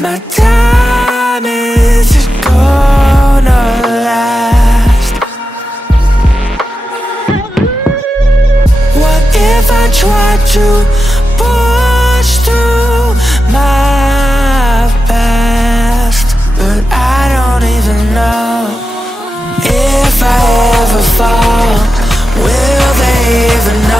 My time is gonna last What if I try to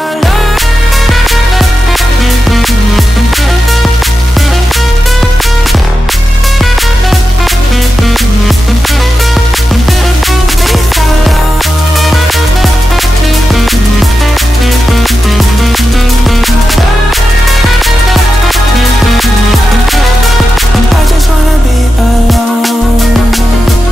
love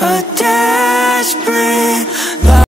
a day.